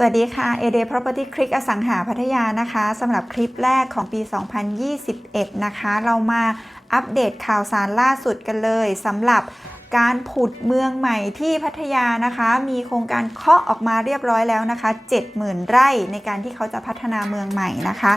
สวัสดีค่ะ a d Property Click อสังหาพัทยานะคะสำหรับคลิปแรกของปี 2021 นะคะ เรามาอัปเดตข่าวสารล่าสุดกันเลยสำหรับการผุดเมืองใหม่ที่พัทยานะคะ มีโครงการเคาะออกมาเรียบร้อยแล้วนะคะ 70,000 ไร่ในการที่เขาจะพัฒนาเมืองใหม่นะคะ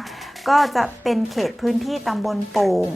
ก็จะเป็นเขตพื้นที่ตำบลโป่ง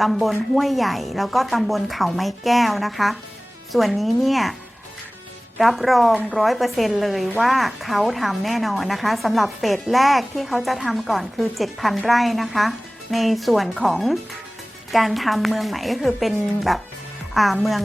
ตำบลห้วยใหญ่ แล้วก็ตำบลเขาไม้แก้วนะคะ ส่วนนี้เนี่ย รับรอง100%เปอร์เซ็นเลยว่าเขาทำแน่นอนนะคะสำหรับเฟสแรกที่เขาจะทำก่อนคือ 7,000 ไร่นะคะ ในส่วนของการทำเมืองใหม่ก็คือเป็นแบบอ่าเมือง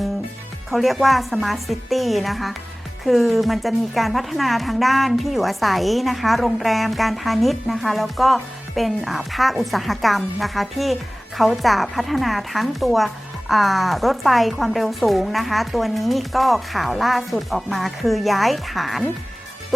เขาเรียกว่า Smart City นะคะ คือมันจะมีการพัฒนาทางด้านที่อยู่อาศัยนะคะ โรงแรมการพาณิชย์นะคะ แล้วก็เป็นอ่าภาคอุตสาหกรรมนะคะที่เขาจะพัฒนาทั้งตัว รถไฟความเร็วสูงนะคะ ตัวนี้ก็ข่าวล่าสุดออกมาคือย้ายฐาน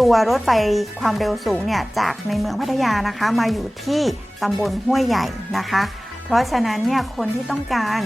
ตัวรถไฟความเร็วสูงเนี่ยจากในเมืองพัทยานะคะมาอยู่ที่ตำบลห้วยใหญ่นะคะ เพราะฉะนั้นเนี่ยคนที่ต้องการ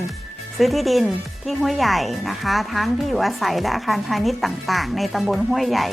ซื้อที่ดินที่ห้วยใหญ่นะคะ ทั้งที่อยู่อาศัยและอาคารพาณิชย์ต่างๆ ในตำบลห้วยใหญ่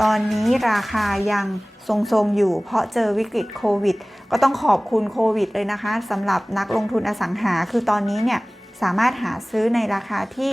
ตอนนี้ราคายังทรงๆอยู่ เพราะเจอวิกฤตโควิด ก็ต้องขอบคุณโควิดเลยนะคะสำหรับนักลงทุนอสังหาคือตอนนี้เนี่ย สามารถหาซื้อในราคาที่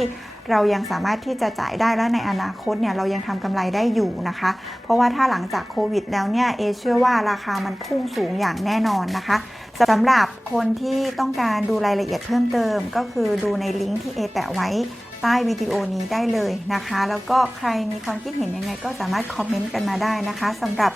เรายังสามารถที่จะจ่ายได้และในอนาคตเนี่ยเรายังทำกำไรได้อยู่นะคะ เพราะว่าถ้าหลังจากโควิดแล้วเนี่ยเอเชื่อว่าราคามันพุ่งสูงอย่างแน่นอนนะคะสำหรับคนที่ต้องการดูรายละเอียดเพิ่มเติม ก็คือดูในลิงก์ที่เอแปะไว้ใต้วิดีโอนี้ได้เลยนะคะ แล้วก็ใครมีความคิดเห็นยังไงก็สามารถคอมเมนต์กันมาได้นะคะสำหรับ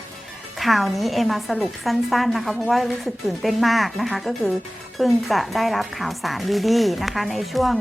ข่าวนี้เอมาสรุปสั้นๆนะคะ เพราะว่ารู้สึกตื่นเต้นมากนะคะ ก็คือเพิ่งจะได้รับข่าวสารดีๆนะคะ ในช่วง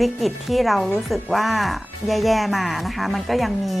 วิกฤตที่เรารู้สึกว่าแย่ๆมานะคะ มันก็ยังมี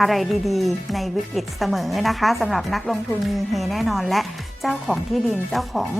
อะไรดีๆ ในวิกฤตเสมอนะคะสำหรับนักลงทุนมีเฮแน่นอน และเจ้าของที่ดินเจ้าของ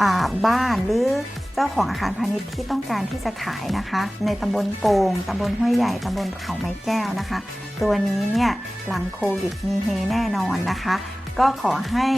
อบ้านหรือเจ้าของอาคารพาณิชย์ที่ต้องการที่จะขายนะคะ ในตำบลโปง่งตำบลห้วยใหญ่ตำบลเขาไม้แก้วนะคะ ตัวนี้เนี่ยหลังโควิดมีเฮแน่นอนนะคะ ก็ขอให้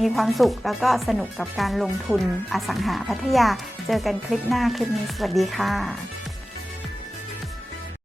มีความสุขแล้วก็สนุกกับการลงทุนอสังหาพัทยา เจอกันคลิปหน้าคลิปนี้สวัสดีค่ะ